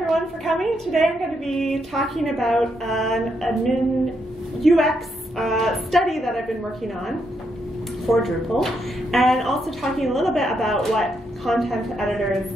everyone for coming. Today I'm going to be talking about an admin UX uh, study that I've been working on for Drupal and also talking a little bit about what content editors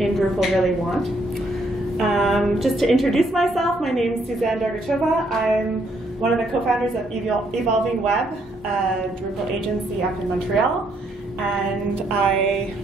in Drupal really want. Um, just to introduce myself, my name is Suzanne Dergacheva. I'm one of the co-founders of Evolving Web, a Drupal agency up in Montreal, and I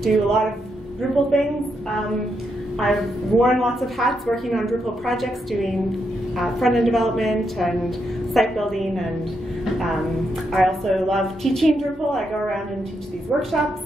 do a lot of Drupal things. Um, I've worn lots of hats working on Drupal projects, doing uh, front-end development and site building, and um, I also love teaching Drupal. I go around and teach these workshops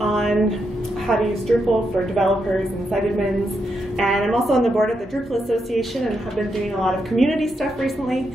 on how to use Drupal for developers and site admins. And I'm also on the board of the Drupal Association and have been doing a lot of community stuff recently.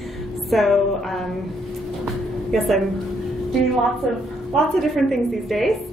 So um, yes, I'm doing lots of lots of different things these days.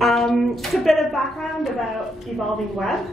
Um, just a bit of background about Evolving Web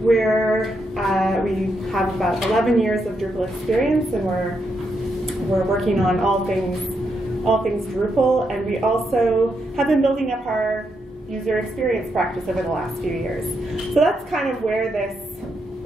where uh, we have about 11 years of Drupal experience and we're, we're working on all things, all things Drupal and we also have been building up our user experience practice over the last few years. So that's kind of where this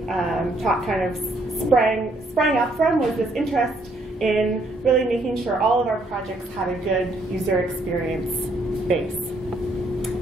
um, talk kind of sprang, sprang up from was this interest in really making sure all of our projects had a good user experience base.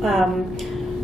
Um,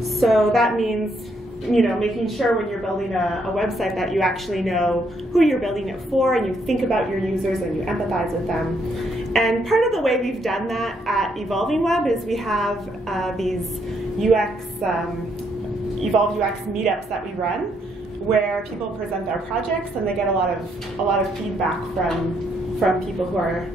so that means you know, making sure when you're building a, a, website that you actually know who you're building it for and you think about your users and you empathize with them. And part of the way we've done that at Evolving Web is we have uh, these UX, um, Evolve UX meetups that we run where people present their projects and they get a lot of, a lot of feedback from, from people who are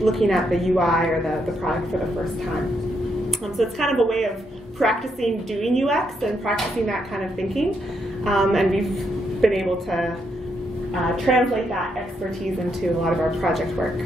looking at the UI or the, the product for the first time. Um, so it's kind of a way of practicing doing UX and practicing that kind of thinking. Um, and we've been able to uh, translate that expertise into a lot of our project work.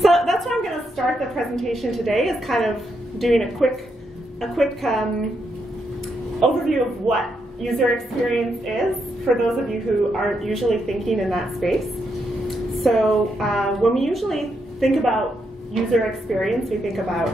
So that's where I'm going to start the presentation today is kind of doing a quick, a quick um, overview of what user experience is for those of you who aren't usually thinking in that space. So uh, when we usually think about user experience, we think about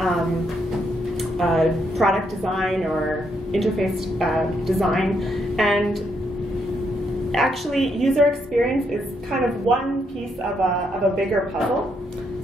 um, uh, product design or interface uh, design. And actually, user experience is kind of one piece of a, of a bigger puzzle.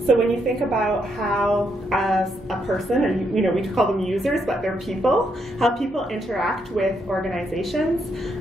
So when you think about how, as a person, and you know, we call them users, but they're people, how people interact with organizations,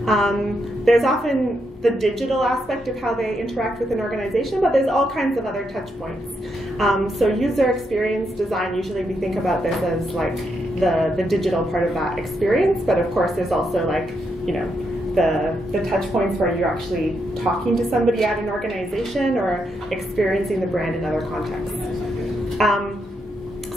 um, there's often the digital aspect of how they interact with an organization, but there's all kinds of other touch points. Um, so user experience design, usually we think about this as like the, the digital part of that experience, but of course there's also like, you know, the, the touch points where you're actually talking to somebody at an organization or experiencing the brand in other contexts. Um,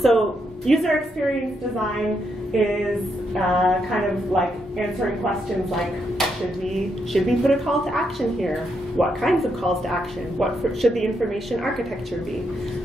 so user experience design is uh, kind of like answering questions like, should we, should we put a call to action here? What kinds of calls to action? What for, should the information architecture be?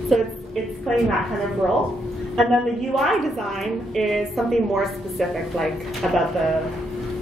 So it's, it's playing that kind of role. And then the UI design is something more specific, like about the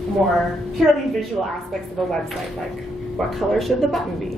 more purely visual aspects of a website, like what color should the button be?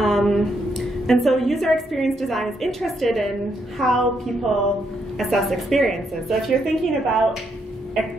Um, and so user experience design is interested in how people assess experiences. So if you're thinking about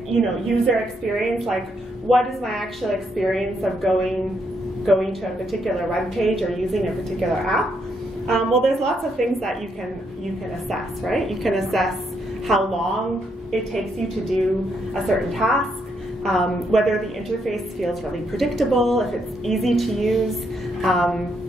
you know, user experience, like what is my actual experience of going going to a particular web page or using a particular app? Um, well, there's lots of things that you can you can assess, right? You can assess how long it takes you to do a certain task, um, whether the interface feels really predictable, if it's easy to use, um,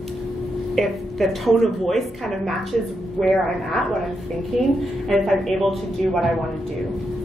if the tone of voice kind of matches where I'm at, what I'm thinking, and if I'm able to do what I want to do.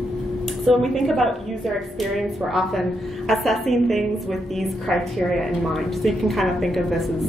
So when we think about user experience, we're often assessing things with these criteria in mind. So you can kind of think of this as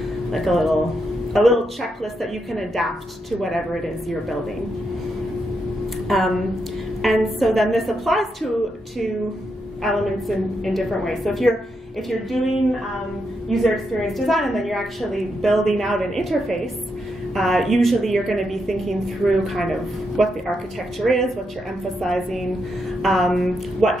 like a little, a little checklist that you can adapt to whatever it is you're building. Um, and so then this applies to, to elements in, in different ways. So if you're if you're doing um, user experience design and then you're actually building out an interface, uh, usually you're going to be thinking through kind of what the architecture is, what you're emphasizing, um, what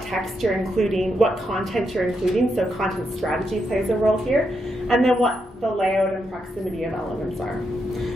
text you're including, what content you're including, so content strategy plays a role here, and then what the layout and proximity of elements are.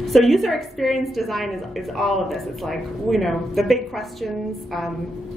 So user experience design is, is all of this. It's like, you know, the big questions um,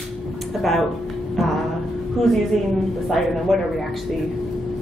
about uh, who's using the site and then what are we actually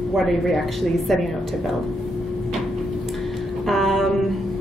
what are we actually setting out to build. Um,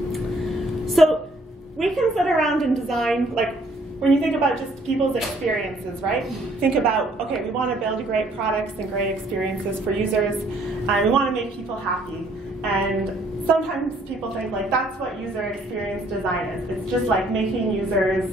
so we can sit around and design like when you think about just people's experiences, right? Think about, okay, we want to build great products and great experiences for users, and we want to make people happy. And sometimes people think like that's what user experience design is. It's just like making users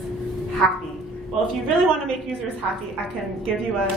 happy. Well, if you really want to make users happy, I can give you a,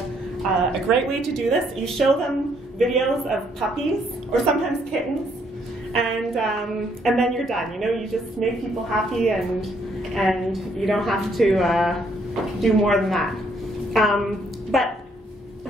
a, a great way to do this. You show them videos of puppies, or sometimes kittens, and um, and then you're done. You know, you just make people happy, and and you don't have to uh, do more than that. Um, but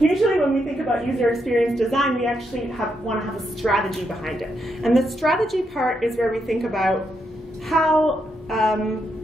usually, when we think about user experience design, we actually have, want to have a strategy behind it, and the strategy part is where we think about how. Um,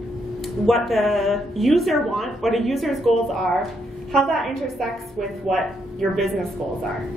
what the user want, what a user's goals are, how that intersects with what your business goals are.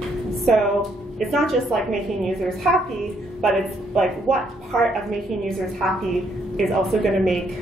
So it's not just like making users happy, but it's like what part of making users happy is also going to make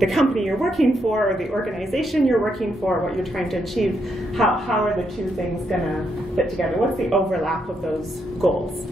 the company you're working for or the organization you're working for, what you're trying to achieve, how, how are the two things going to fit together? What's the overlap of those goals?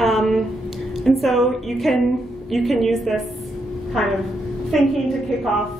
Um, and so you can, you can use this kind of thinking to kick off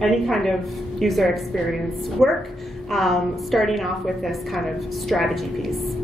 any kind of user experience work, um, starting off with this kind of strategy piece.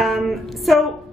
Um, so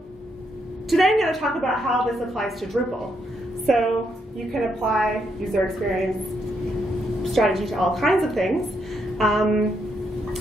today I'm going to talk about how this applies to Drupal. So you can apply user experience strategy to all kinds of things. Um,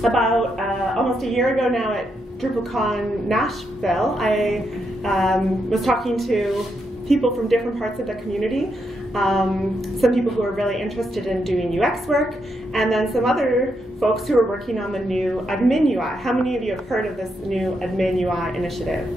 about uh, almost a year ago now at DrupalCon Nashville, I um, was talking to people from different parts of the community um, some people who are really interested in doing UX work, and then some other folks who are working on the new admin UI. How many of you have heard of this new admin UI initiative?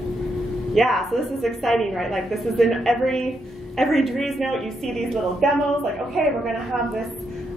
Yeah, so this is exciting, right? Like this is in every every Dries note, you see these little demos, like, okay, we're gonna have this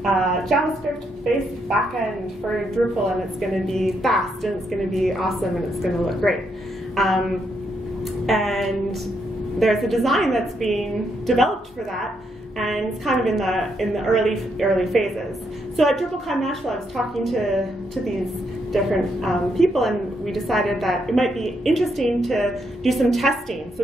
uh, JavaScript-based backend for Drupal, and it's gonna be fast, and it's gonna be awesome, and it's gonna look great. Um, and there's a design that's being developed for that, and it's kind of in the in the early early phases. So at DrupalCon Nashville, I was talking to to these different um, people, and we decided that it might be interesting to do some testing. So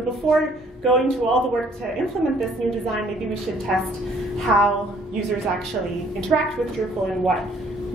before going to all the work to implement this new design, maybe we should test how users actually interact with Drupal and what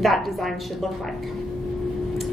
that design should look like.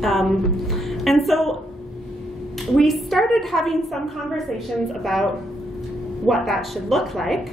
Um, and so we started having some conversations about what that should look like.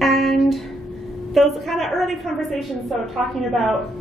And those kind of early conversations, so talking about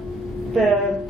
the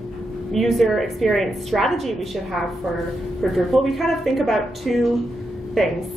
user experience strategy we should have for, for Drupal, we kind of think about two things.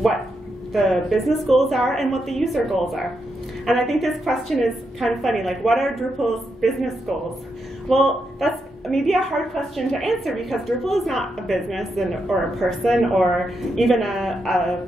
What the business goals are and what the user goals are. And I think this question is kind of funny, like what are Drupal's business goals? Well, that's maybe a hard question to answer because Drupal is not a business and, or a person or even a,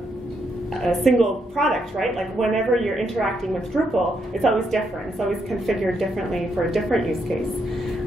a, a, single product, right? Like whenever you're interacting with Drupal, it's always different. It's always configured differently for a different use case.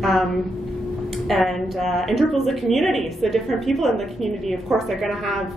Um, and, uh, and Drupal is a community, so different people in the community, of course, are going to have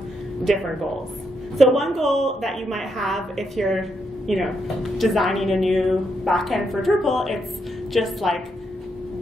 different goals. So one goal that you might have if you're, you know, designing a new backend for Drupal, it's just like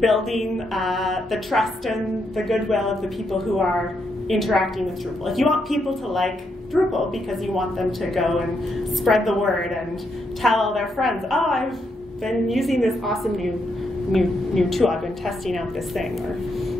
building uh, the trust and the goodwill of the people who are interacting with Drupal. If you want people to like Drupal because you want them to go and spread the word and tell their friends, oh, I've been using this awesome new new new tool. I've been testing out this thing, or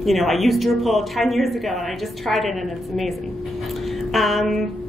you know, I used Drupal 10 years ago and I just tried it and it's amazing. Um,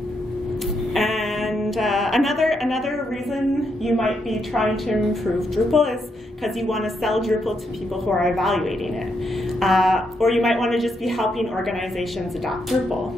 and uh, another another reason you might be trying to improve Drupal is because you want to sell Drupal to people who are evaluating it, uh, or you might want to just be helping organizations adopt Drupal.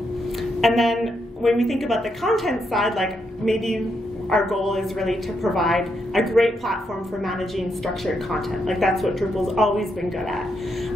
And then when we think about the content side, like maybe our goal is really to provide a great platform for managing structured content. Like that's what Drupal's always been good at.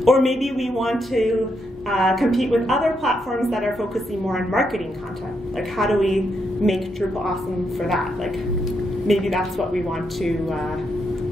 Or maybe we want to uh, compete with other platforms that are focusing more on marketing content. Like how do we make Drupal awesome for that? Like maybe that's what we want to uh,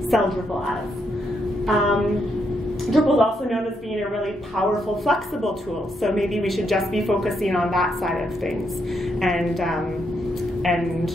sell Drupal as. Um, Drupal is also known as being a really powerful, flexible tool. So maybe we should just be focusing on that side of things, and um, and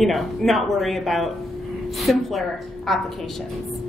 you know, not worry about simpler applications.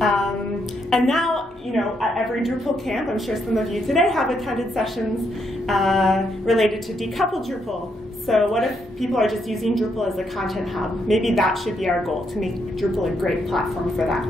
Um, and now, you know, at every Drupal camp, I'm sure some of you today have attended sessions uh, related to decoupled Drupal. So what if people are just using Drupal as a content hub? Maybe that should be our goal, to make Drupal a great platform for that.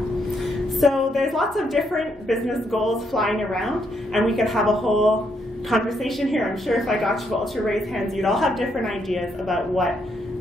So there's lots of different business goals flying around, and we could have a whole conversation here. I'm sure if I got you all to raise hands, you'd all have different ideas about what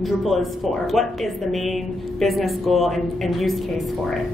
Drupal is for. What is the main business goal and, and use case for it?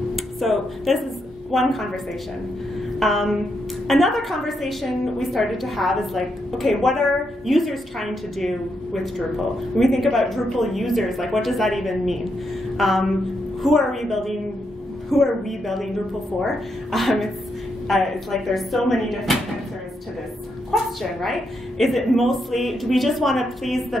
So this is one conversation. Um, another conversation we started to have is like, okay, what are users trying to do with Drupal? When we think about Drupal users, like what does that even mean? Um, who are we building? Who are we building Drupal for? Um, it's, uh, it's like there's so many different answers to this question, right? Is it mostly, do we just want to please the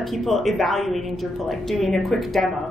people evaluating Drupal, like doing a quick demo?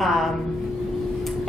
Um,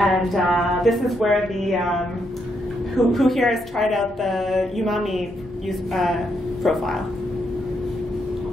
and uh, this is where the, um, who, who here has tried out the Umami use, uh, profile?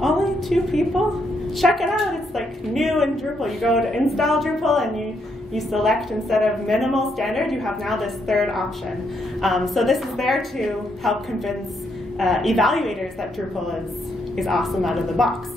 Only two people? Check it out, it's like new in Drupal. You go to install Drupal and you, you select instead of minimal standard, you have now this third option. Um, so this is there to help convince uh, evaluators that Drupal is, is awesome out of the box.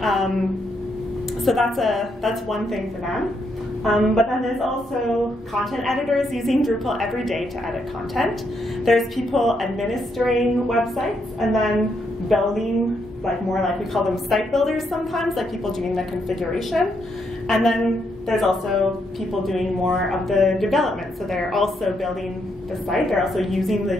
Um, so that's, a, that's one thing for them. Um, but then there's also content editors using Drupal every day to edit content. There's people administering websites and then building, like more like we call them site builders sometimes, like people doing the configuration. And then there's also people doing more of the development. So they're also building the site, they're also using the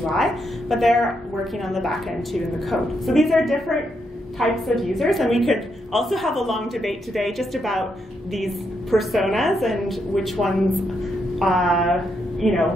UI, but they're working on the back end too in the code. So these are different types of users, and we could also have a long debate today just about these personas and which ones, uh, you know,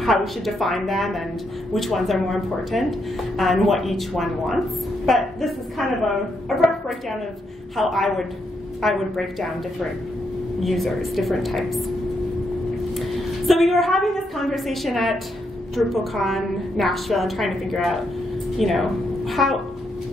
how we should define them and which ones are more important and what each one wants. But this is kind of a, a rough breakdown of how I would I would break down different users, different types. So we were having this conversation at DrupalCon Nashville and trying to figure out, you know, how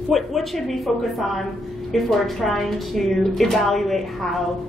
what, what should we focus on if we're trying to evaluate how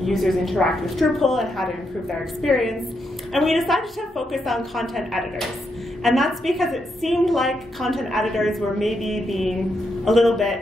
users interact with Drupal and how to improve their experience. And we decided to focus on content editors. And that's because it seemed like content editors were maybe being a little bit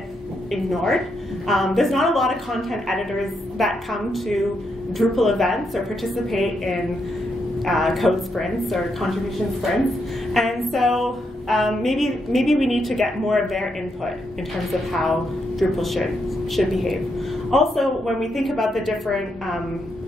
ignored. Um, there's not a lot of content editors that come to Drupal events or participate in uh, code sprints or contribution sprints. And so um, maybe maybe we need to get more of their input in terms of how Drupal should should behave. Also, when we think about the different um,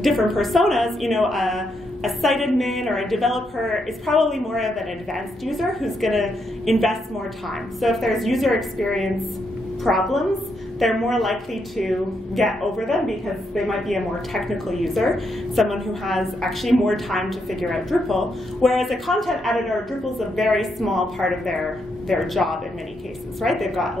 different personas, you know, a, a site admin or a developer is probably more of an advanced user who's going to invest more time. So if there's user experience problems, they're more likely to get over them because they might be a more technical user, someone who has actually more time to figure out Drupal. Whereas a content editor, Drupal is a very small part of their, their job in many cases, right? They've got a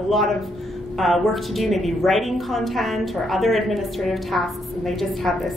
lot of uh, work to do, maybe writing content or other administrative tasks, and they just have this,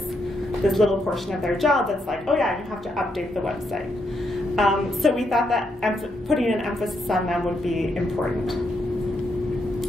this little portion of their job that's like, oh yeah, you have to update the website. Um, so we thought that putting an emphasis on them would be important.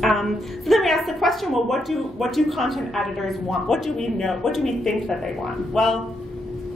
Um, so then we ask the question, well, what do what do content editors want? What do we know? What do we think that they want? Well,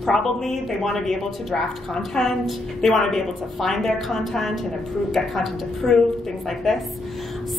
probably they want to be able to draft content. They want to be able to find their content and approve, get content approved, things like this.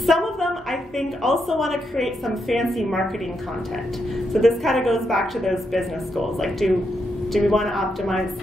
Some of them, I think, also want to create some fancy marketing content. So this kind of goes back to those business goals. Like, do do we want to optimize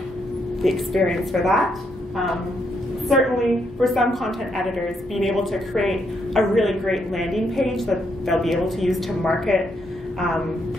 the experience for that? Um, certainly for some content editors, being able to create a really great landing page that they'll be able to use to market um,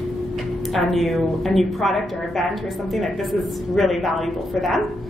a new a new product or event or something like this is really valuable for them.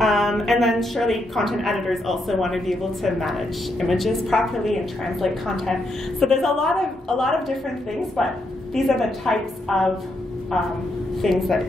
Um, and then surely content editors also want to be able to manage images properly and translate content. So there's a lot of a lot of different things, but these are the types of um, things that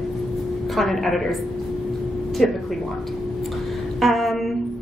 content editors typically want. Um,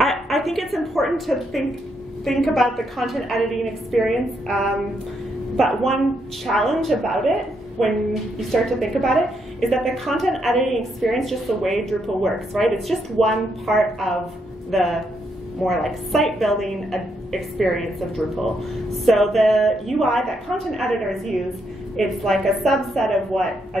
I, I think it's important to think think about the content editing experience. Um, but one challenge about it, when you start to think about it, is that the content editing experience, just the way Drupal works, right? It's just one part of the more like site building experience of Drupal. So the UI that content editors use it's like a subset of what a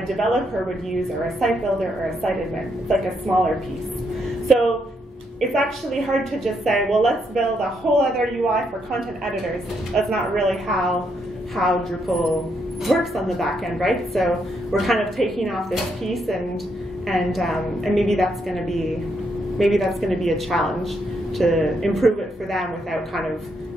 developer would use or a site builder or a site admin. It's like a smaller piece. So it's actually hard to just say, well, let's build a whole other UI for content editors. That's not really how, how Drupal works on the back end, right? So we're kind of taking off this piece and, and, um, and maybe that's going to be, maybe that's going to be a challenge to improve it for them without kind of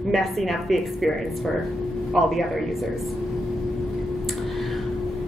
messing up the experience for all the other users.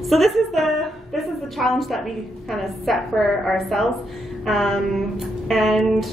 So this is the this is the challenge that we kind of set for ourselves, um, and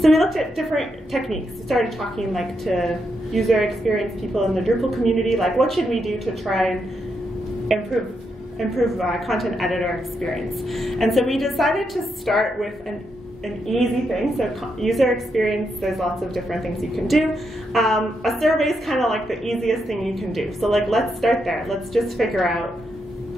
so we looked at different techniques. We started talking like to user experience people in the Drupal community, like what should we do to try and improve improve uh, content editor experience. And so we decided to start with an an easy thing. So user experience, there's lots of different things you can do. Um, a survey is kind of like the easiest thing you can do. So like, let's start there. Let's just figure out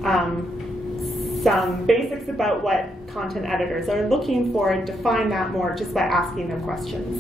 um, some basics about what content editors are looking for and define that more just by asking them questions.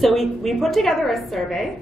So we, we put together a survey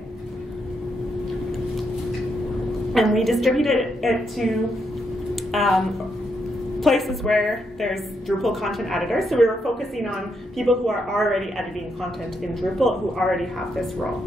and we distributed it to um, places where there's Drupal content editors. So we were focusing on people who are already editing content in Drupal who already have this role.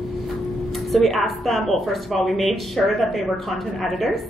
So we asked them, well, first of all, we made sure that they were content editors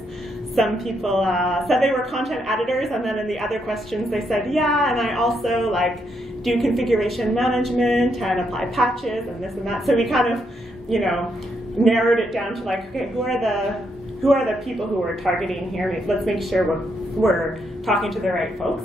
some people uh, said they were content editors, and then in the other questions they said, yeah, and I also like do configuration management and apply patches and this and that. So we kind of, you know, narrowed it down to like, okay, who are the who are the people who we're targeting here? Let's make sure we're, we're talking to the right folks.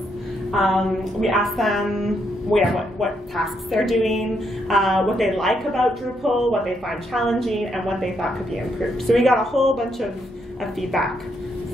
Um, we asked them what, what tasks they're doing, uh, what they like about Drupal, what they find challenging, and what they thought could be improved. So we got a whole bunch of, of feedback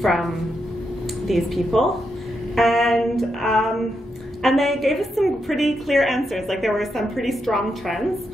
from these people. And, um, and they gave us some pretty clear answers, like there were some pretty strong trends.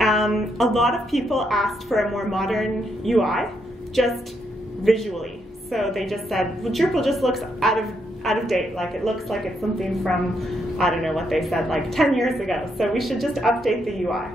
Um, a lot of people asked for a more modern UI, just visually. So they just said, well, Drupal just looks out of out of date. Like it looks like it's something from, I don't know what they said, like 10 years ago. So we should just update the UI.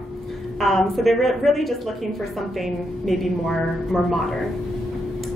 Um, so they're re really just looking for something maybe more, more modern.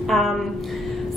Um,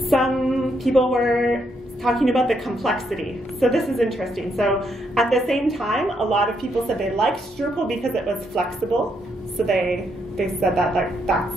some people were talking about the complexity. So this is interesting. So at the same time, a lot of people said they liked Drupal because it was flexible. So they they said that like that's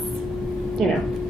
you know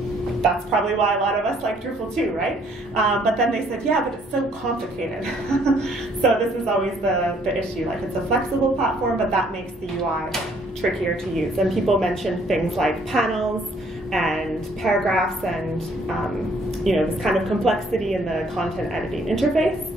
that's probably why a lot of us like Drupal too, right? Um, but then they said, yeah, but it's so complicated. so this is always the, the issue. Like it's a flexible platform, but that makes the UI trickier to use. And people mentioned things like panels and paragraphs and um, you know this kind of complexity in the content editing interface.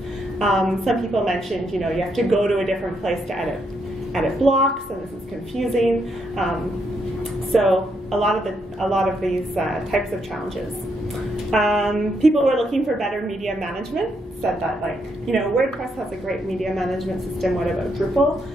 Um, some people mentioned you know you have to go to a different place to edit edit blocks, and this is confusing. Um, so a lot of the a lot of these uh, types of challenges. Um, people were looking for better media management. Said that like you know WordPress has a great media management system. What about Drupal?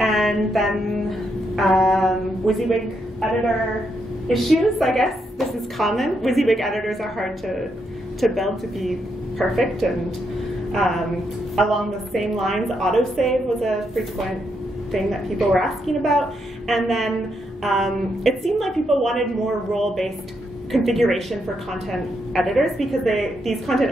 And then um, WYSIWYG editor issues, I guess. This is common. WYSIWYG editors are hard to, to build to be perfect, and um, along the same lines, autosave was a frequent thing that people were asking about. And then um, it seemed like people wanted more role-based configuration for content editors because they, these content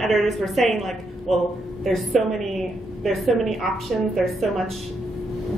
editors were saying like, well, there's so many, there's so many options, there's so much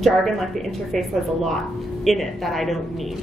jargon, like the interface has a lot in it that I don't need.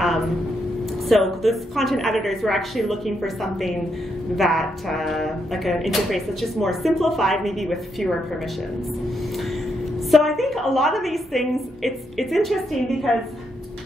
Um, so those content editors were actually looking for something that, uh, like an interface that's just more simplified, maybe with fewer permissions. So I think a lot of these things, it's, it's interesting because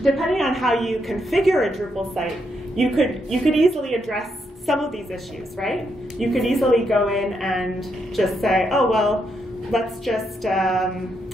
depending on how you configure a Drupal site, you could, you could easily address some of these issues, right? You could easily go in and just say, oh, well, let's just, um,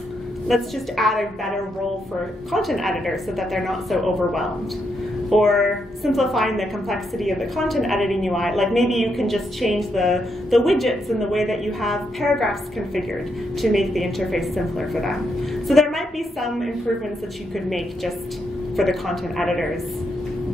let's just add a better role for content editors so that they're not so overwhelmed or simplifying the complexity of the content editing UI. Like maybe you can just change the, the widgets and the way that you have paragraphs configured to make the interface simpler for them. So there might be some improvements that you could make just for the content editors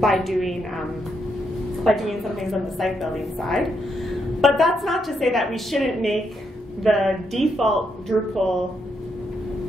by doing, um, by doing some things on the site building side. But that's not to say that we shouldn't make the default Drupal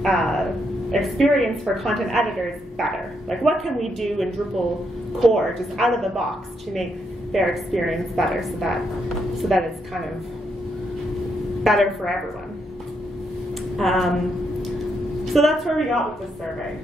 uh, experience for content editors better? Like what can we do in Drupal core just out of the box to make their experience better so that so that it's kind of better for everyone. Um, so that's where we got with this survey.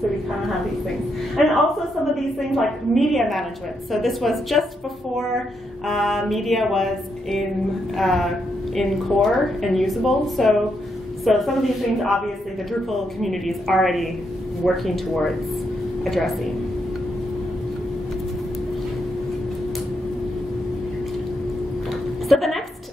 So we kind of have these things. And also some of these things like media management. So this was just before uh, media was in, uh, in core and usable. So, so some of these things obviously the Drupal community is already working towards addressing. So the next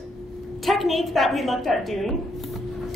technique that we looked at doing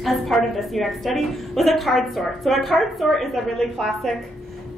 as part of this UX study was a card sort. So a card sort is a really classic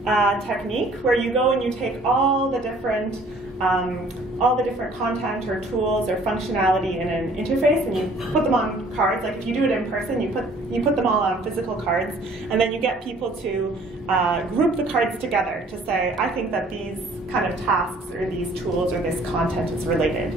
uh, technique where you go and you take all the different um, all the different content or tools or functionality in an interface and you put them on cards. Like if you do it in person, you put you put them all on physical cards, and then you get people to uh, group the cards together to say, I think that these kind of tasks or these tools or this content is related.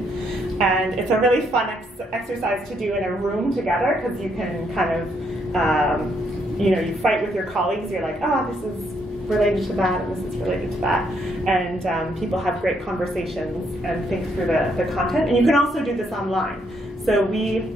And it's a really fun ex exercise to do in a room together because you can kind of, um, you know, you fight with your colleagues. You're like, oh, this is related to that and this is related to that. And um, people have great conversations and think through the, the content. And you can also do this online. So we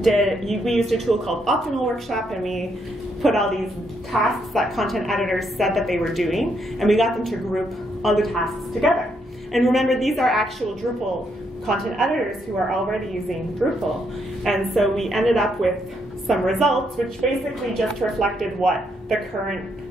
did, we used a tool called Optimal Workshop and we put all these tasks that content editors said that they were doing and we got them to group all the tasks together. And remember, these are actual Drupal content editors who are already using Drupal. And so we ended up with some results which basically just reflected what the current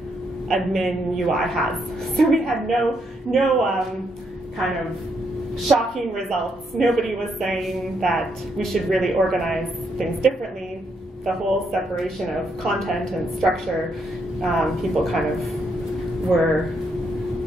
admin UI has. So we had no, no um, kind of shocking results. Nobody was saying that we should really organize things differently. The whole separation of content and structure, um, people kind of were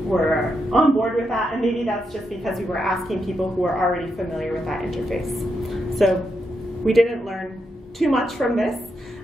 were on board with that, and maybe that's just because we were asking people who are already familiar with that interface. So we didn't learn too much from this,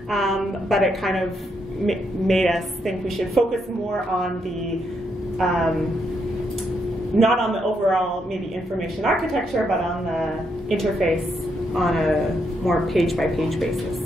um, but it kind of made us think we should focus more on the, um, not on the overall maybe information architecture, but on the interface on a more page by page basis.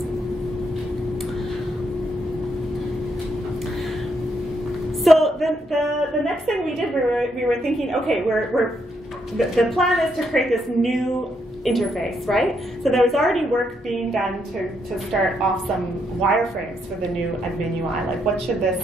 So the, the, the next thing we did, we were, we were thinking, okay, we're, we're, the, the plan is to create this new interface, right? So there was already work being done to, to start off some wireframes for the new admin UI. Like what should this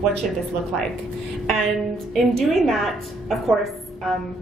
what should this look like? And in doing that, of course, um,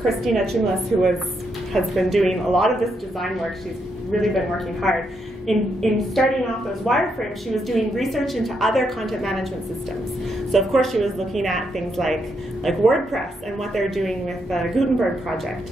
Cristina Chumillas, who was, has been doing a lot of this design work, she's really been working hard, in, in starting off those wireframes, she was doing research into other content management systems. So of course she was looking at things like, like WordPress and what they're doing with the Gutenberg project.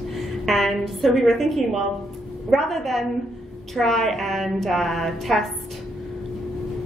And so we were thinking, well, rather than try and uh, test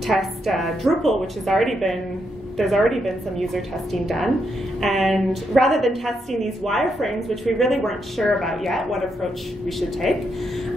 test uh, Drupal, which has already been there's already been some user testing done. And rather than testing these wireframes, which we really weren't sure about yet, what approach we should take,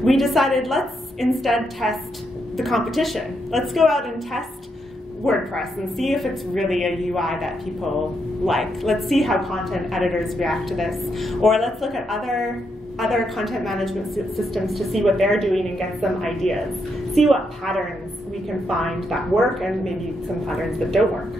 we decided let's instead test the competition. Let's go out and test WordPress and see if it's really a UI that people like. Let's see how content editors react to this. Or let's look at other other content management systems to see what they're doing and get some ideas. See what patterns we can find that work and maybe some patterns that don't work.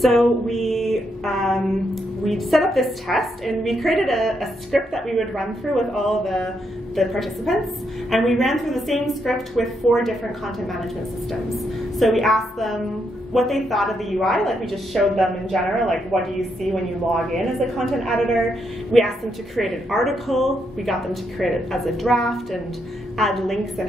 So we, um, we set up this test and we created a, a, script that we would run through with all the, the participants. And we ran through the same script with four different content management systems. So we asked them what they thought of the UI, like we just showed them in general, like what do you see when you log in as a content editor. We asked them to create an article. We got them to create it as a draft and add links and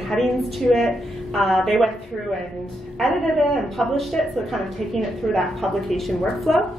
headings to it. Uh, they went through and edited it and published it, so kind of taking it through that publication workflow.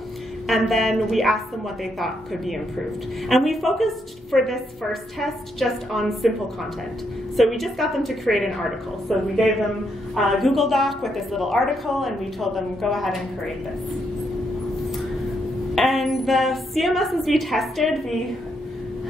And then we asked them what they thought could be improved. And we focused for this first test just on simple content. So we just got them to create an article. So we gave them a Google Doc with this little article and we told them, go ahead and create this. And the CMSs we tested, we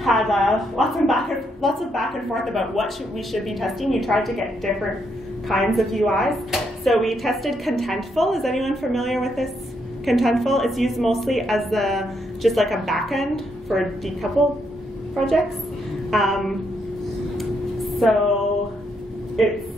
had uh, lots, of back and, lots of back and forth about what should, we should be testing. We tried to get different kinds of UIs. So we tested Contentful. Is anyone familiar with this Contentful? It's used mostly as a, just like a backend for decouple projects. Um, so it's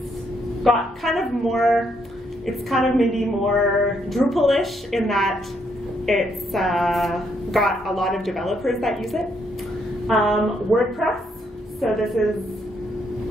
got kind of more, it's kind of maybe more Drupal-ish in that it's uh, got a lot of developers that use it. Um, WordPress, so this is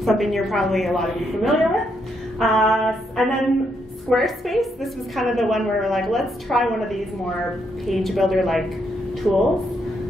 something you're probably a lot of you familiar with. Uh, and then Squarespace, this was kind of the one where we're like, let's try one of these more page builder-like tools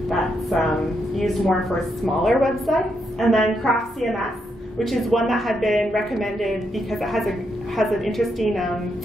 that's um, used more for smaller websites. And then Craft CMS, which is one that had been recommended because it has a has an interesting, um,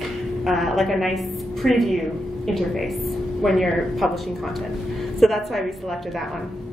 uh, like a nice preview interface when you're publishing content. So that's why we selected that one.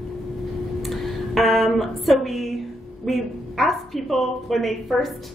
Um, so we we asked people when they first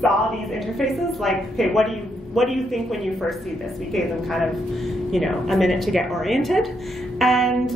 saw these interfaces, like, okay, what do you what do you think when you first see this? We gave them kind of, you know, a minute to get oriented, and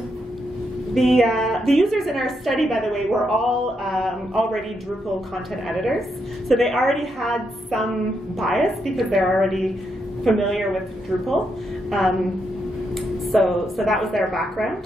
the, uh, the users in our study, by the way, were all um, already Drupal content editors. So they already had some bias because they're already familiar with Drupal. Um, so, so that was their background.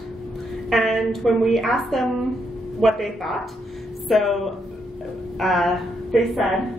And when we asked them what they thought, so uh, they said,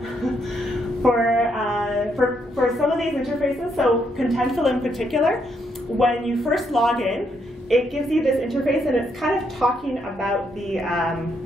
for, uh, for, for some of these interfaces, so Contentful in particular, when you first log in, it gives you this interface and it's kind of talking about the um,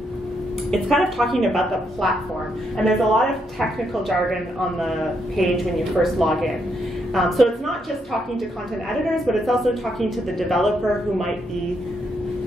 it's kind of talking about the platform. And there's a lot of technical jargon on the page when you first log in. Um, so it's not just talking to content editors but it's also talking to the developer who might be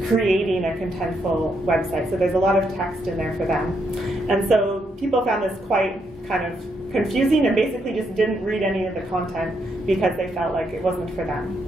creating a contentful website. So there's a lot of text in there for them. And so people found this quite kind of confusing and basically just didn't read any of the content because they felt like it wasn't for them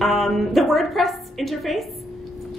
um, the WordPress interface,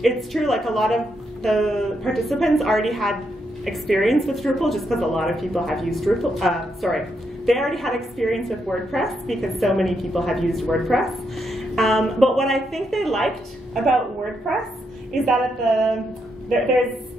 it's true, like a lot of the participants already had experience with Drupal just because a lot of people have used Drupal. Uh, sorry, they already had experience with WordPress because so many people have used WordPress. Um, but what I think they liked about WordPress is that at the there's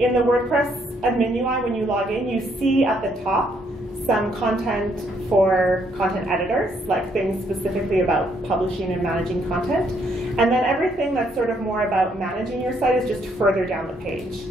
in the WordPress admin UI when you log in, you see at the top some content for content editors, like things specifically about publishing and managing content. And then everything that's sort of more about managing your site is just further down the page.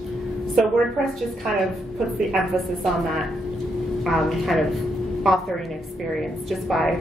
So WordPress just kind of puts the emphasis on that um, kind of authoring experience just by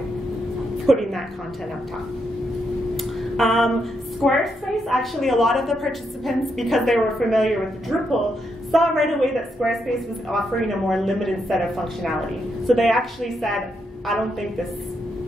putting that content up top. Um, Squarespace, actually a lot of the participants, because they were familiar with Drupal, saw right away that Squarespace was offering a more limited set of functionality. So they actually said, I don't think this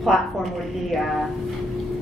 platform would be uh,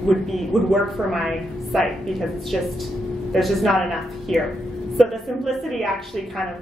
would be would work for my site because it's just there's just not enough here. So the simplicity actually kind of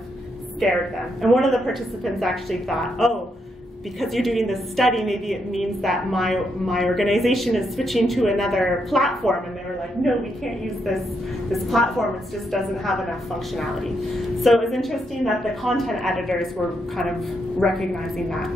scared them. And one of the participants actually thought, oh, because you're doing this study, maybe it means that my my organization is switching to another platform. And they were like, no, we can't use this this platform. It just doesn't have enough functionality. So it was interesting that the content editors were kind of recognizing that.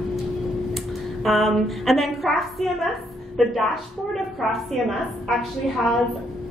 Um, and then Craft CMS, the dashboard of Craft CMS actually has,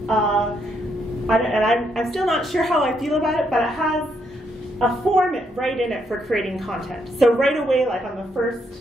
uh, and I'm, I'm still not sure how I feel about it, but it has a form right in it for creating content. So right away, like on the first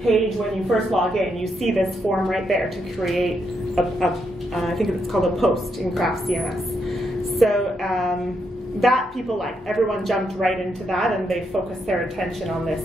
page when you first log in, you see this form right there to create a, a uh, I think it's called a post in Craft CMS. So um, that people like, everyone jumped right into that and they focused their attention on this,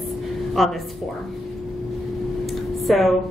on this form. So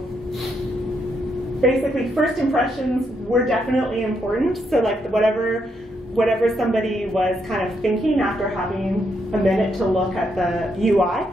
basically first impressions were definitely important. So like whatever whatever somebody was kind of thinking after having a minute to look at the UI,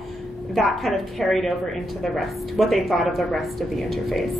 that kind of carried over into the rest, what they thought of the rest of the interface.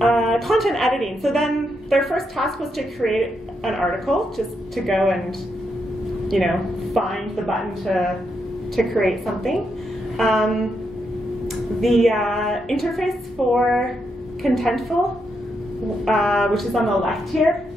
Uh, content editing. So then their first task was to create an article, just to go and, you know, find the button to, to create something. Um, the uh, interface for Contentful, uh, which is on the left here,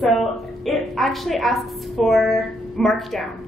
so it actually asks for Markdown.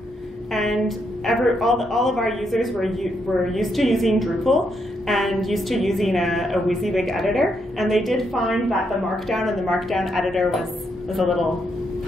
And ever, all, the, all of our users were, were used to using Drupal and used to using a, a WYSIWYG editor. And they did find that the Markdown and the Markdown editor was, was a little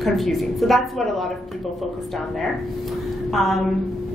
confusing. So that's what a lot of people focused on there. Um,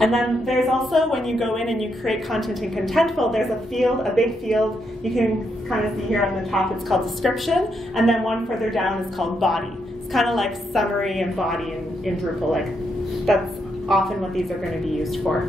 and then there's also, when you go in and you create content in Contentful, there's a field, a big field, you can kind of see here on the top, it's called description, and then one further down is called body. It's kind of like summary and body in, in Drupal, like that's often what these are going to be used for.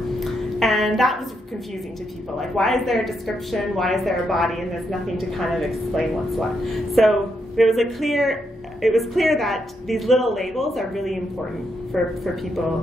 And that was confusing to people, like why is there a description, why is there a body, and there's nothing to kind of explain what's what. So there was a clear it was clear that these little labels are really important for, for people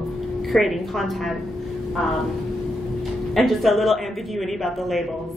creating content. Um, and just a little ambiguity about the labels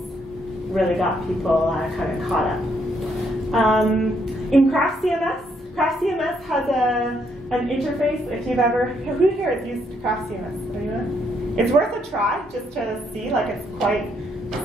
really got people uh, kind of caught up. Um, in Craft CMS, Craft CMS has a, an interface, if you've ever, who here has used Craft CMS? Anyone? It's worth a try just to see, like it's quite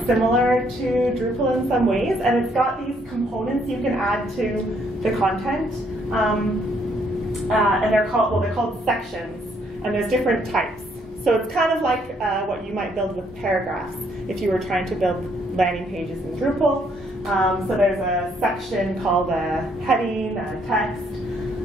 similar to Drupal in some ways, and it's got these components you can add to the content, um, uh, and they're called, well, they're called sections, and there's different types. So it's kind of like uh, what you might build with paragraphs if you were trying to build landing pages in Drupal. Um, so there's a section called a heading, a text,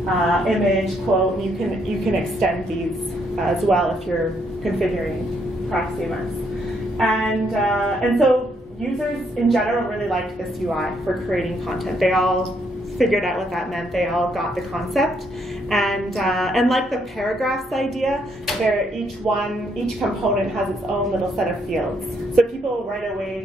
uh, image, quote, and you can, you can extend these as well if you're configuring Craft CMS. And, uh, and so users in general really liked this UI for creating content. They all figured out what that meant. They all got the concept. And, uh, and like the paragraphs idea, there, each one, each component has its own little set of fields. So people right away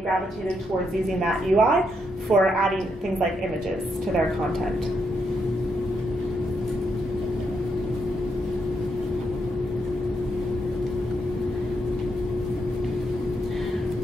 gravitated towards using that UI for adding things like images to their content.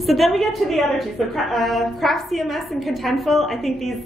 So then we get to the other two. So uh, Craft CMS and Contentful, I think these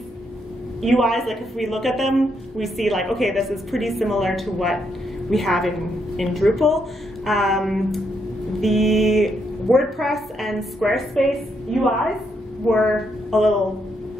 UIs, like if we look at them, we see like, okay, this is pretty similar to what we have in, in Drupal. Um, the WordPress and Squarespace UIs were a little,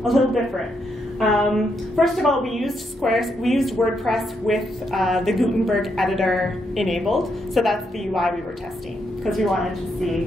a little different. Um, first of all, we used Squares, we used WordPress with uh, the Gutenberg editor enabled, so that's the UI we were testing because we wanted to see,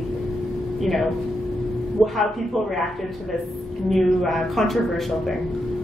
you know, how people reacted to this new uh, controversial thing.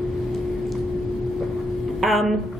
Um,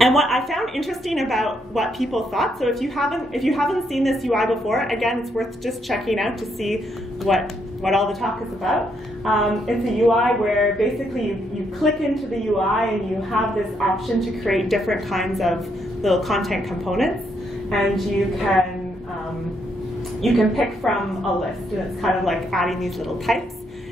and what I found interesting about what people thought, so if you haven't if you haven't seen this UI before, again, it's worth just checking out to see what what all the talk is about. Um, it's a UI where basically you, you click into the UI and you have this option to create different kinds of little content components, and you can um, you can pick from a list, and it's kind of like adding these little types,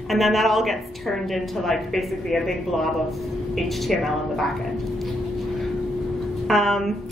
and then that all gets turned into like basically a big blob of HTML in the back end. Um,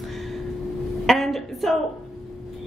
and so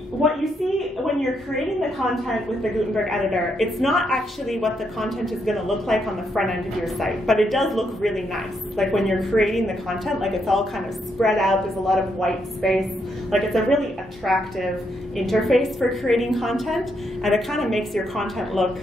what you see when you're creating the content with the Gutenberg editor, it's not actually what the content is going to look like on the front end of your site, but it does look really nice. Like when you're creating the content, like it's all kind of spread out, there's a lot of white space. Like it's a really attractive interface for creating content, and it kind of makes your content look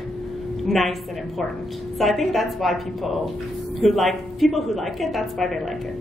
nice and important. So I think that's why people who like people who like it, that's why they like it.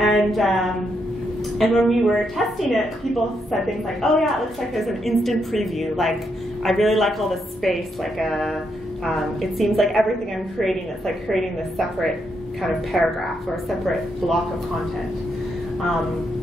And um, and when we were testing it, people said things like, "Oh yeah, it looks like there's an instant preview. Like I really like all the space. Like a, uh, um, it seems like everything I'm creating, it's like creating this separate kind of paragraph or a separate block of content." Um,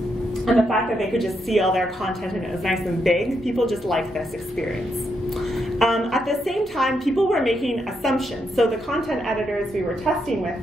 and the fact that they could just see all their content and it was nice and big, people just like this experience. Um, at the same time, people were making assumptions. So the content editors we were testing with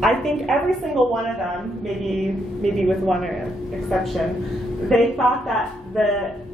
I think every single one of them, maybe maybe with one exception, they thought that the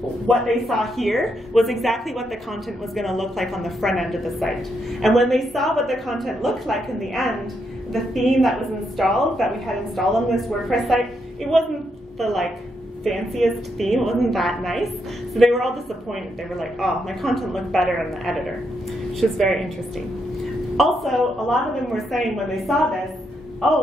what they saw here was exactly what the content was going to look like on the front end of the site. And when they saw what the content looked like in the end, the theme that was installed, that we had installed on this WordPress site, it wasn't the like fanciest theme, wasn't that nice. So they were all disappointed. They were like, oh, my content looked better in the editor, which was very interesting. Also, a lot of them were saying when they saw this, oh,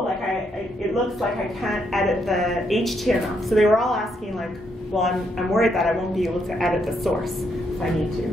like I, I, it looks like I can't edit the HTML. So they were all asking like, well, I'm, I'm worried that I won't be able to edit the source if I need to.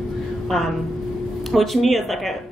Um, which me as like a,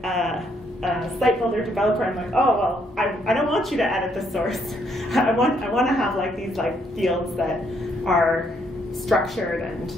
a, site builder developer, I'm like, oh, well, I, I don't want you to edit the source. I want, I want to have like these like fields that are structured and,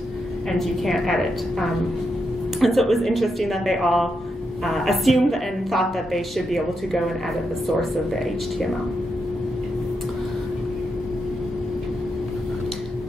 and you can't edit. Um, and so it was interesting that they all uh, assumed and thought that they should be able to go and edit the source of the HTML.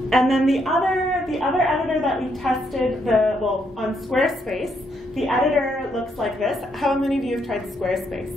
And then the other, the other editor that we tested, the well, on Squarespace, the editor looks like this. How many of you have tried Squarespace?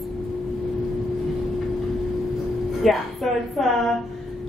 Yeah, so it's uh,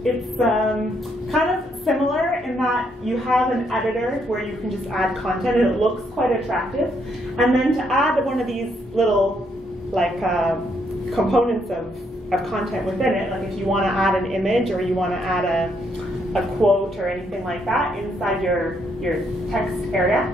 it's um, kind of similar in that you have an editor where you can just add content and it looks quite attractive. And then to add one of these little like uh, components of of content within it. Like if you want to add an image or you want to add a, a quote or anything like that inside your, your text area,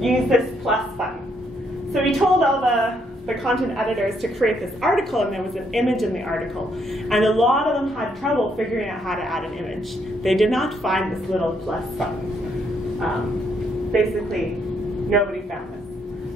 use this plus button. So we told all the, the content editors to create this article and there was an image in the article. And a lot of them had trouble figuring out how to add an image. They did not find this little plus button. Um, basically, nobody found this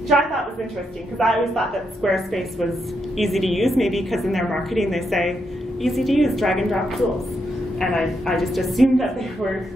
which I thought was interesting because I always thought that Squarespace was easy to use, maybe because in their marketing they say easy to use drag and drop tools. And I, I just assumed that they were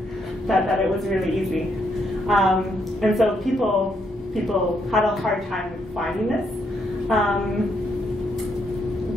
that, that it was really easy. Um, and so people people had a hard time finding this. Um,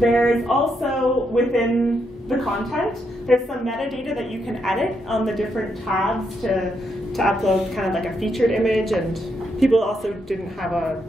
there's also within the content, there's some metadata that you can edit on the different tabs to, to upload kind of like a featured image and people also didn't have a,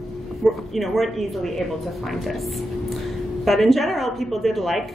you know, weren't easily able to find this. But in general, people did like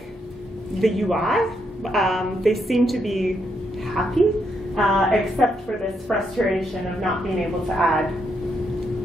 the UI. Um, they seemed to be happy, uh, except for this frustration of not being able to add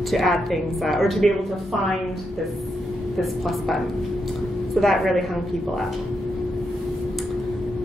to add things uh, or to be able to find this this plus button. So that really hung people up.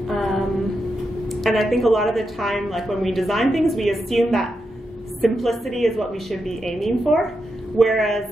Um, and I think a lot of the time, like when we design things, we assume that simplicity is what we should be aiming for. Whereas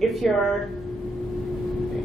if you're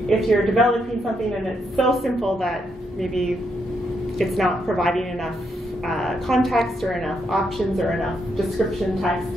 if you're developing something and it's so simple that maybe it's not providing enough uh, context or enough options or enough description text,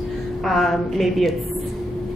um, maybe it's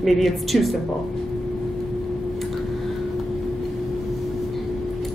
maybe it's too simple.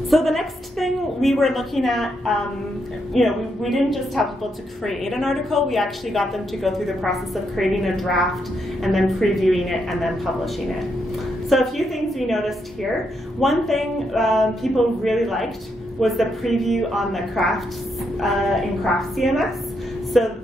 So the next thing we were looking at, um, you know, we, we didn't just tell people to create an article, we actually got them to go through the process of creating a draft and then previewing it and then publishing it. So a few things we noticed here. One thing um, people really liked was the preview on the crafts uh, in Craft CMS. So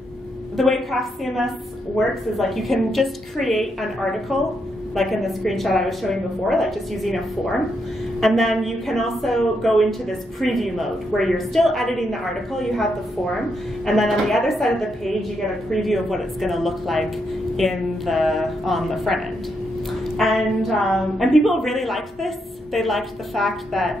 the way Craft CMS works is like you can just create an article like in the screenshot I was showing before, like just using a form. And then you can also go into this preview mode where you're still editing the article, you have the form, and then on the other side of the page you get a preview of what it's going to look like in the on the front end. And um, and people really liked this. They liked the fact that,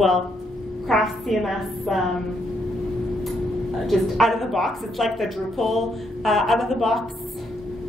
well, Craft CMS um, uh, just out of the box. It's like the Drupal uh, out of the box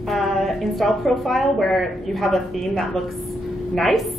uh, install profile where you have a theme that looks nice.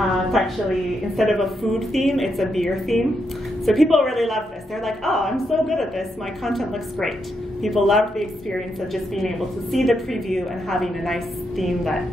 It's actually, instead of a food theme, it's a beer theme. So people really love this. They're like, oh, I'm so good at this. My content looks great. People love the experience of just being able to see the preview and having a nice theme that,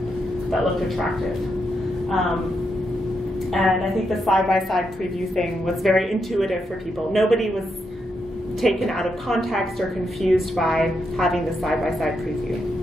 that looked attractive. Um, and I think the side-by-side -side preview thing was very intuitive for people. Nobody was taken out of context or confused by having the side-by-side -side preview.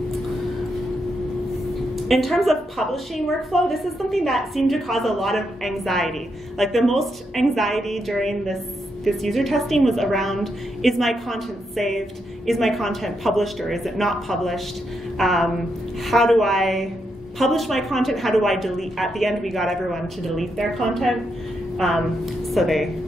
In terms of publishing workflow, this is something that seemed to cause a lot of anxiety. Like the most anxiety during this this user testing was around, is my content saved? Is my content published or is it not published? Um, how do I publish my content? How do I delete? At the end, we got everyone to delete their content. Um, so they,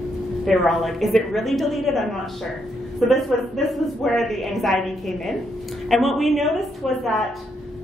they were all like, is it really deleted? I'm not sure. So this was, this was where the anxiety came in. And what we noticed was that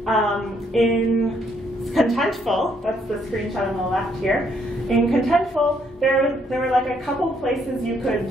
um, in Contentful, that's the screenshot on the left here. In Contentful, there there were like a couple places you could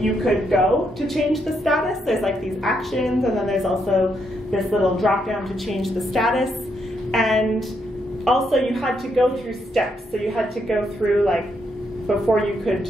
you could go to change the status. There's like these actions, and then there's also this little drop down to change the status. And also you had to go through steps. So you had to go through like before you could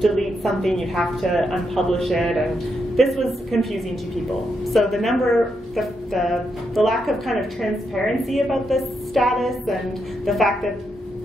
delete something, you'd have to unpublish it and this was confusing to people. So the number, the, the, the lack of kind of transparency about this status and the fact that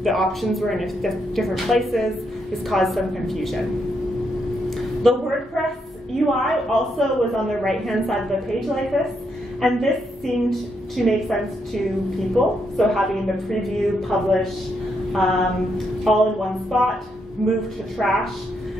the options were in different places has caused some confusion. The WordPress UI also was on the right-hand side of the page like this, and this seemed to make sense to people. So having the preview, publish, um, all in one spot, move to trash.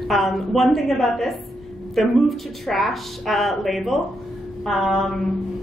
Um, one thing about this the move to trash uh, label. Um,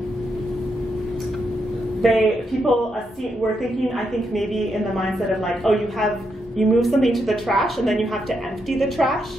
they people were thinking, I think maybe in the mindset of like, oh, you have you move something to the trash and then you have to empty the trash.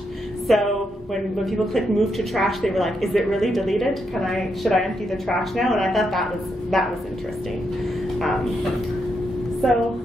So when, when people click move to trash, they were like, is it really deleted? Can I should I empty the trash now? And I thought that was that was interesting. Um, so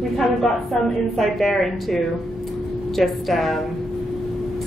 we kind of got some insight there into just um,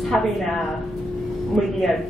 having a maybe a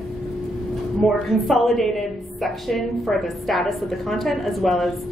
more consolidated section for the status of the content as well as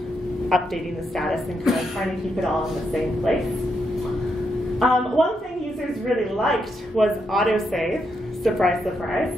updating the status and kind of trying to keep it all in the same place. Um, one thing users really liked was autosave, surprise, surprise.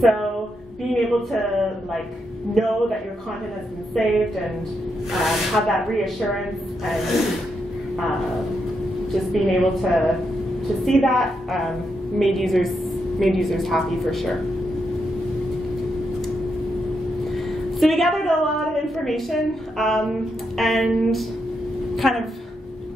So being able to like know that your content has been saved and um, have that reassurance and uh, just being able to to see that um, made users made users happy for sure. So we gathered a lot of information um, and kind of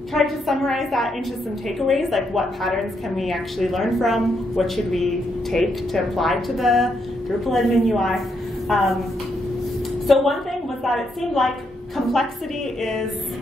tried to summarize that into some takeaways, like what patterns can we actually learn from, what should we take to apply to the Drupal admin UI. Um, so one thing was that it seemed like complexity is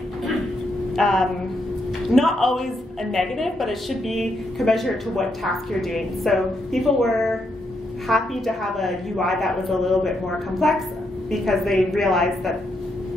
um, not always a negative, but it should be commensurate to what task you're doing. So people were happy to have a UI that was a little bit more complex because they realized that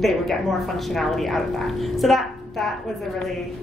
they would get more functionality out of that. So that, that was a really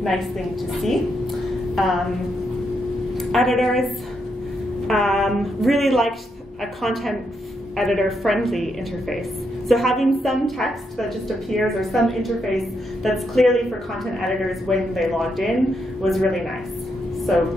nice thing to see. Um, editors um, really liked a content editor friendly interface. So having some text that just appears or some interface that's clearly for content editors when they logged in was really nice. So,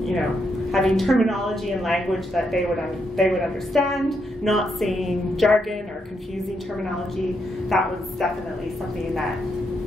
you know, having terminology and language that they would they would understand, not saying jargon or confusing terminology. That was definitely something that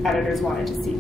editors wanted to see.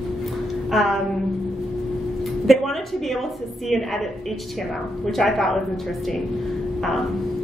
Um, they wanted to be able to see and edit HTML, which I thought was interesting. Um,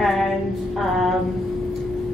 and um,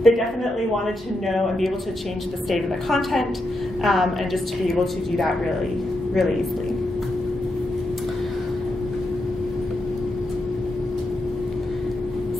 they definitely wanted to know and be able to change the state of the content um, and just to be able to do that really, really easily.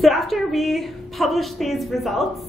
So after we published these results,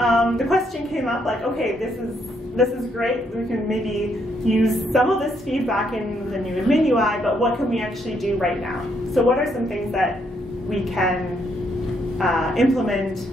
um, the question came up like, okay, this is this is great. We can maybe use some of this feedback in the new admin UI, but what can we actually do right now? So what are some things that we can uh, implement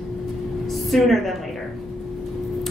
sooner than later?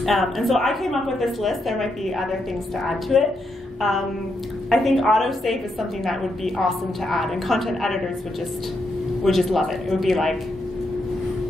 Um, and so I came up with this list. There might be other things to add to it. Um, I think autosave is something that would be awesome to add, and content editors would just would just love it. It would be like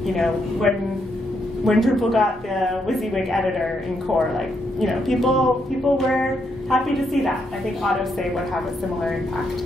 you know, when when Drupal got the WYSIWYG editor in core, like, you know, people people were happy to see that. I think autosave would have a similar impact.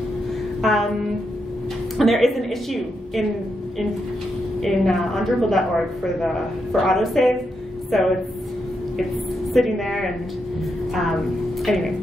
Um, and there is an issue in in in uh, on Drupal.org for the for autosave, so it's it's sitting there, and um, anyway,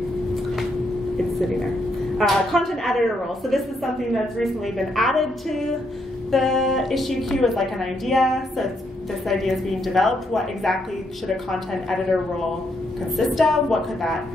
it's sitting there. Uh, content editor role. So this is something that's recently been added to the issue queue is like an idea, so this idea is being developed. What exactly should a content editor role consist of? What could that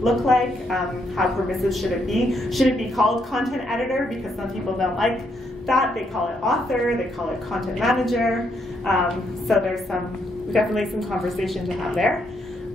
look like? Um, how permissive should it be? Should it be called content editor? Because some people don't like that. They call it author, they call it content manager. Um, so there's some, definitely some conversation to have there.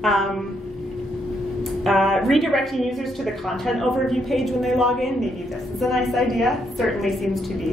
Um, uh, redirecting users to the content overview page when they log in, maybe this is a nice idea. Certainly seems to be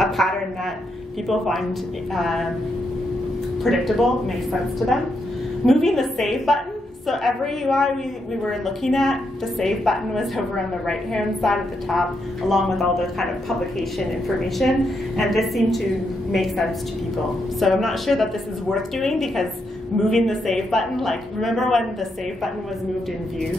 a pattern that people find um, predictable, makes sense to them. Moving the save button. So every UI we, we were looking at, the save button was over on the right hand side at the top, along with all the kind of publication information. And this seemed to make sense to people. So I'm not sure that this is worth doing because moving the save button, like remember when the save button was moved in views?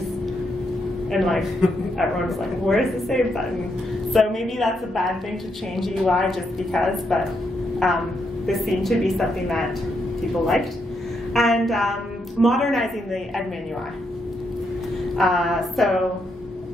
And like everyone was like, where's the save button? So maybe that's a bad thing to change UI just because, but um, this seemed to be something that people liked. And um, modernizing the admin UI. Uh, so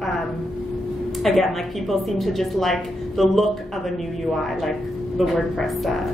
um, again, like people seem to just like the look of a new UI, like the WordPress uh,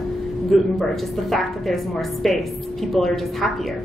Gutenberg, just the fact that there's more space. People are just happier.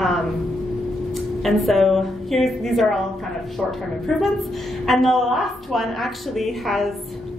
Um, and so here's, these are all kind of short-term improvements. And the last one actually has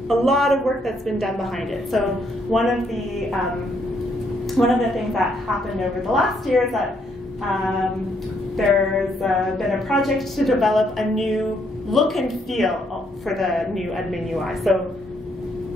a lot of work that's been done behind it. So one of the, um, one of the things that happened over the last year is that um, there's uh, been a project to develop a new look and feel for the new admin UI. So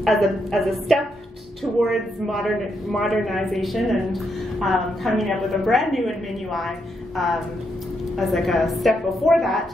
as a, as a step towards modern modernization and um, coming up with a brand new admin UI, um, as like a step before that,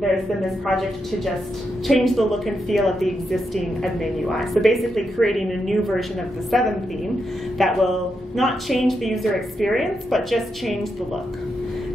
there's been this project to just change the look and feel of the existing admin UI. So basically creating a new version of the 7 theme that will not change the user experience, but just change the look.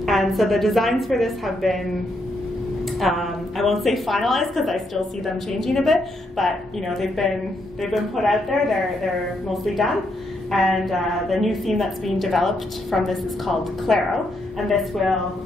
And so the designs for this have been, um, I won't say finalized because I still see them changing a bit, but you know they've been they've been put out there. They're they're mostly done, and uh, the new theme that's being developed from this is called Claro, and this will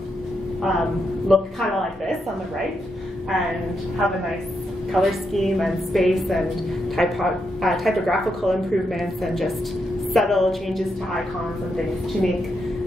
um, look kind of like this on the right and have a nice color scheme and space and typo uh, typographical improvements and just subtle changes to icons and things to make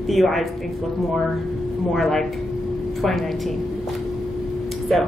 the UI things look more more like 2019. So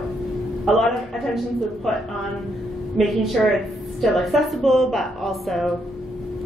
a lot of attention is put on making sure it's still accessible but also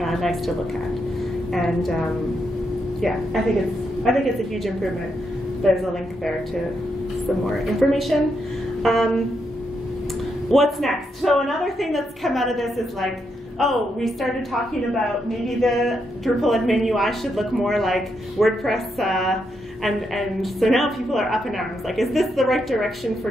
uh, nice to look at. And um, yeah, I think it's I think it's a huge improvement there's a link there to some more information. Um, what's next? So another thing that's come out of this is like, oh, we started talking about maybe the Drupal admin UI should look more like WordPress, uh, and and so now people are up in arms. Like, is this the right direction for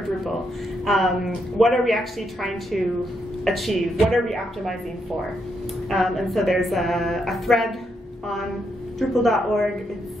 Drupal? Um, what are we actually trying to achieve? What are we optimizing for? Um, and so there's a, a thread on Drupal.org. It's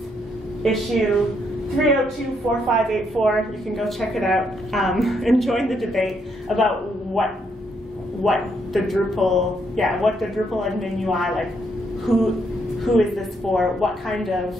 issue 302-4584. You can go check it out um, and join the debate about what what the Drupal, yeah, what the Drupal admin UI, like who who is this for? What kind of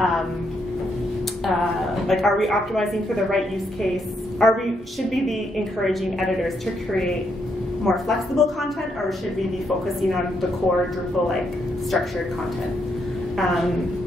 um, uh, like are we optimizing for the right use case? Are we should we be encouraging editors to create more flexible content, or should we be focusing on the core Drupal like structured content? Um,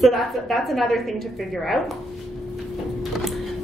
so that's, that's another thing to figure out.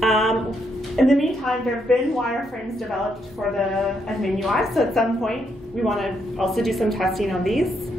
Um, in the meantime, there have been wireframes developed for the admin UI, so at some point we want to also do some testing on these.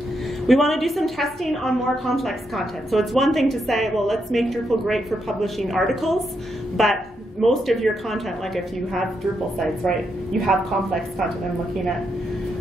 We want to do some testing on more complex content. So it's one thing to say, well, let's make Drupal great for publishing articles, but most of your content, like if you have Drupal sites, right, you have complex content I'm looking at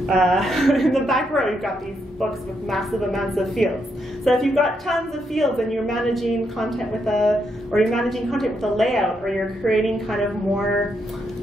uh, in the back row, you've got these books with massive amounts of fields. So if you've got tons of fields and you're managing content with a, or you're managing content with a layout, or you're creating kind of more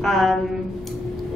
um,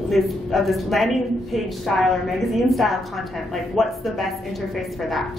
this, uh, this landing page style or magazine style content, like what's the best interface for that?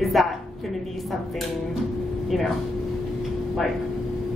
Is that going to be something, you know, like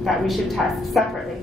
that we should test separately?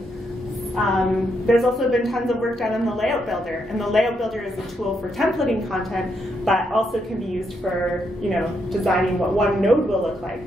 Um, there's also been tons of work done on the layout builder, and the layout builder is a tool for templating content, but also can be used for you know designing what one node will look like.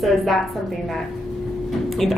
So is that something that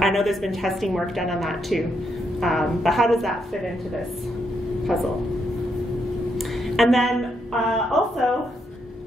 I know there's been testing work done on that too, um, but how does that fit into this puzzle? And then uh, also,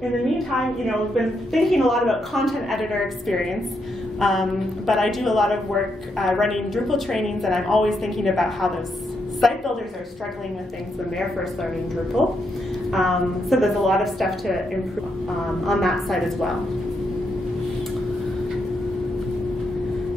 in the meantime, you know, we've been thinking a lot about content editor experience. Um, but I do a lot of work uh, running Drupal trainings, and I'm always thinking about how those site builders are struggling with things when they're first learning Drupal. Um, so there's a lot of stuff to improve um, on that side as well.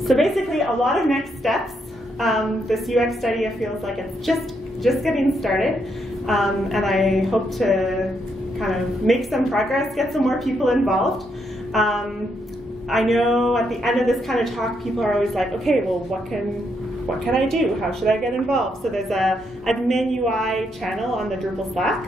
So basically, a lot of next steps. Um, this UX study feels like it's just just getting started, um, and I hope to kind of make some progress, get some more people involved. Um, I know at the end of this kind of talk, people are always like, okay, well, what can what can I do? How should I get involved? So there's a admin UI channel on the Drupal Slack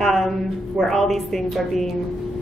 um, where all these things are being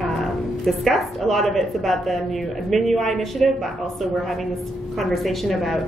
um, discussed. A lot of it's about the new admin UI initiative, but also we're having this conversation about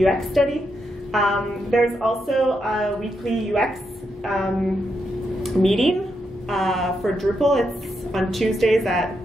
UX study. Um, there's also a weekly UX um, meeting uh, for Drupal. It's on Tuesdays at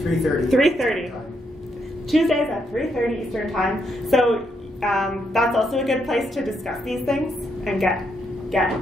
3.30. 3.30. Tuesdays at 3.30 Eastern Time. So um, that's also a good place to discuss these things and get get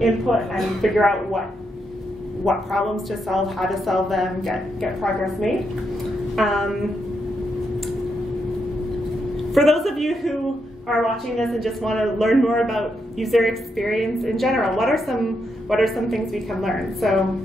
input and figure out what what problems to solve, how to solve them, get get progress made. Um, for those of you who are watching this and just want to learn more about user experience in general, what are some what are some things we can learn? So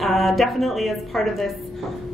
uh, definitely as part of this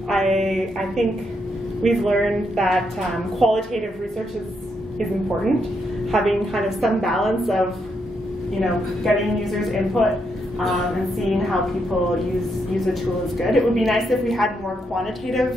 I, I think we've learned that um, qualitative research is, is important. Having kind of some balance of, you know, getting users' input um, and seeing how people use, use a tool is good. It would be nice if we had more quantitative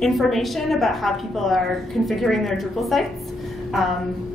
information about how people are configuring their Drupal sites. Um,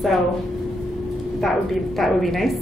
so that would be that would be nice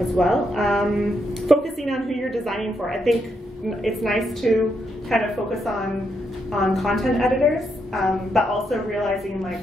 as well. Um, focusing on who you're designing for. I think it's nice to kind of focus on on content editors, um, but also realizing like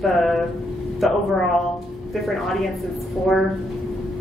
the the overall different audiences for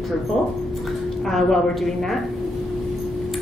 Drupal uh, while we're doing that.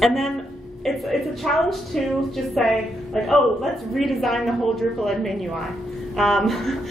And then it's it's a challenge to just say like, oh, let's redesign the whole Drupal admin UI. Um,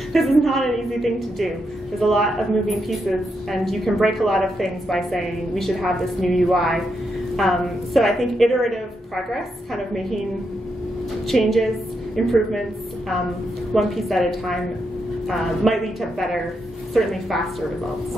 this is not an easy thing to do. There's a lot of moving pieces, and you can break a lot of things by saying we should have this new UI. Um, so I think iterative progress, kind of making changes, improvements, um, one piece at a time, uh, might lead to better, certainly faster results.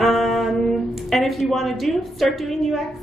Um, and if you want to do start doing UX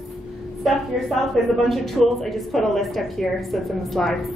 stuff yourself, there's a bunch of tools. I just put a list up here, so it's in the slides,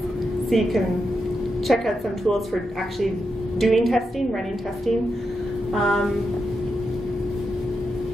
so you can check out some tools for actually doing testing, running testing. Um,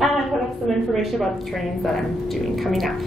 and I put up some information about the trainings that I'm doing coming up,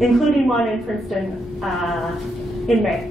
including one in Princeton uh, in May.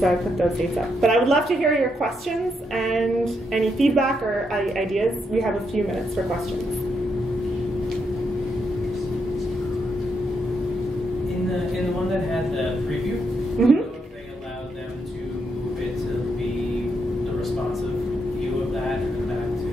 So I put those dates up. But I would love to hear your questions and any feedback or ideas. We have a few minutes for questions. In the in the one that had the preview, mm -hmm. they allowed them to move it to be the responsive view of that and then back to,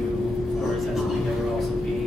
or is that something that we're also being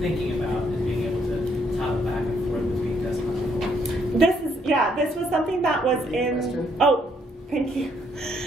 thinking about and being able to toggle back and forth between desktop and mobile? This is yeah. This was something that was in. Oh, Thank you.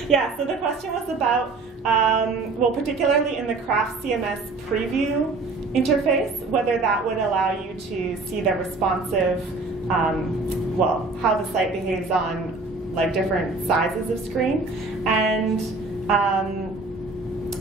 Yeah, so the question was about, um, well, particularly in the Craft CMS preview interface, whether that would allow you to see the responsive, um, well, how the site behaves on like different sizes of screen. And um,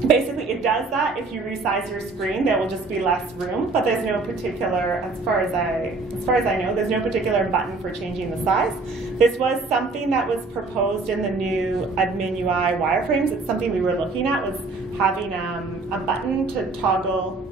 basically it does that. If you resize your screen there will just be less room but there's no particular as far as I as far as I know there's no particular button for changing the size. This was something that was proposed in the new admin UI wireframes. It's something we were looking at was having um, a button to toggle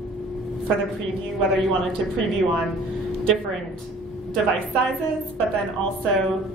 for the preview whether you wanted to preview on different device sizes but then also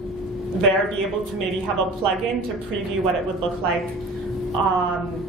there be able to maybe have a plugin to preview what it would look like um,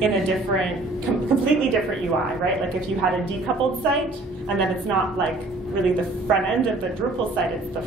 in a different, com completely different UI, right? Like if you had a decoupled site, and then it's not like really the front end of the Drupal site, it's the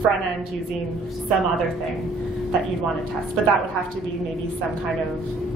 front end using some other thing that you'd want to test. But that would have to be maybe some kind of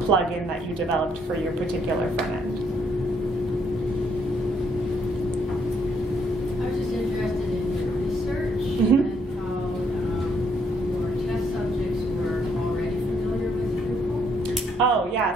plugin that you developed for your particular front end. I was just interested in your research mm -hmm. and how um, your test subjects were already familiar with Drupal.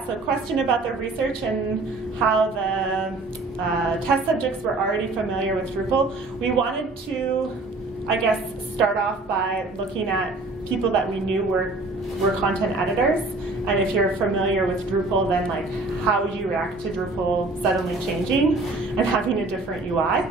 So question about the research and how the uh, test subjects were already familiar with Drupal. We wanted to, I guess, start off by looking at people that we knew were, were content editors. And if you're familiar with Drupal, then like how you react to Drupal suddenly changing and having a different UI?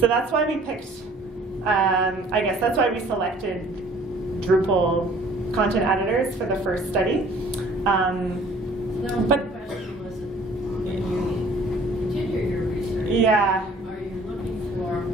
So that's why we picked, um, I guess that's why we selected Drupal content editors for the first study. Um, but your research, yeah. are you looking for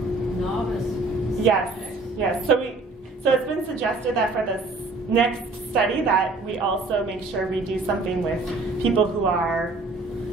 novice? Yes, yes. So we, so it's been suggested that for this next study that we also make sure we do something with people who are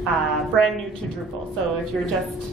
uh, brand new to Drupal. So if you're just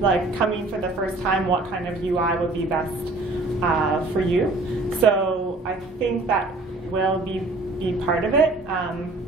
like coming for the first time, what kind of UI would be best uh, for you? So I think that will be be part of it. Um,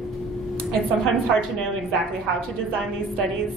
it's sometimes hard to know exactly how to design these studies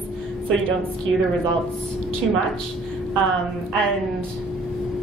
so you don't skew the results too much. Um, and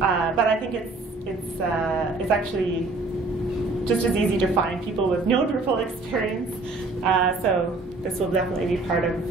uh, but I think it's it's uh, it's actually just as easy to find people with no Drupal experience. Uh, so this will definitely be part of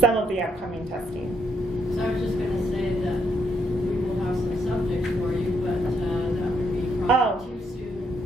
some of the upcoming testing. So I was just going to say that we will have some subjects for you, but uh, that would be probably oh.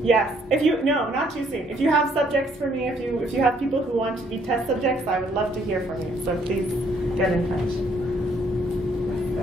Yes. If you no, not too soon. If you have subjects for me, if you if you have people who want to be test subjects, I would love to hear from you. So please get in touch.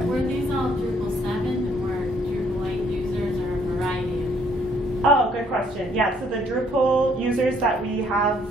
Were these all Drupal 7 or Drupal 8 users or a variety of? Oh, good question. Yeah, so the Drupal users that we have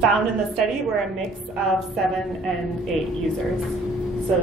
found in the study were a mix of 7 and 8 users. So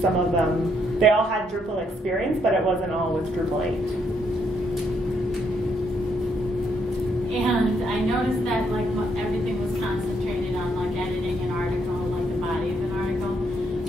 some of them, they all had Drupal experience, but it wasn't all with Drupal 8. And I noticed that like everything was concentrated on like editing an article, like the body of an article.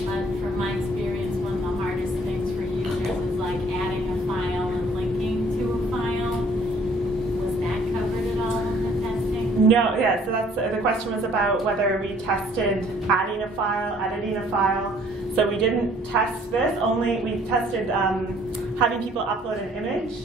But from my experience, one of the hardest things for users is like adding a file and linking to a file. Was that covered at all in the testing? No, yeah, so that's uh, the question was about whether we tested adding a file, editing a file. So we didn't test this, only we tested um, having people upload an image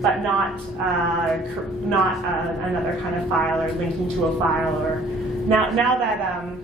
but not, uh, not uh, another kind of file or linking to a file or, now, now that, um,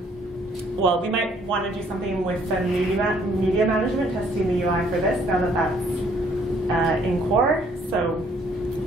well, we might want to do something with the media, media management, testing the UI for this, now that that's uh, in core. So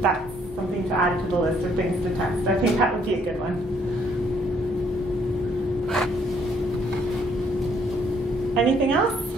that's something to add to the list of things to test. I think that would be a good one. Anything else?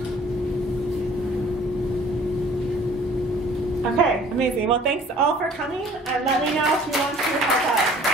Okay, amazing. Well, thanks all for coming and let me know if you want to help out.